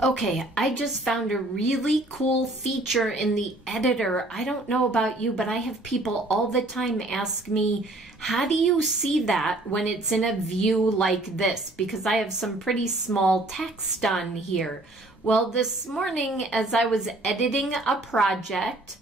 Okay, I just found a really cool feature in the editor. I don't know about you, but I have people all the time ask me, how do you see that when it's in a view like this? Because I have some pretty small text on here. Well, this morning as I was editing a project,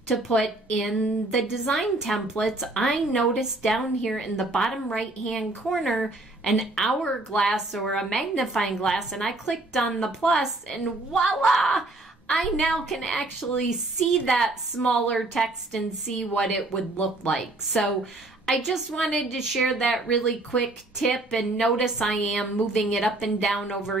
to put in the design templates, I noticed down here in the bottom right hand corner an hourglass or a magnifying glass and I clicked on the plus and voila! I now can actually see that smaller text and see what it would look like. So I just wanted to share that really quick tip and notice I am moving it up and down over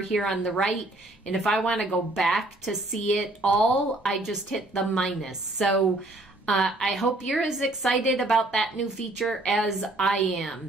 here on the right. And if I want to go back to see it all, I just hit the minus. So uh, I hope you're as excited about that new feature as I am.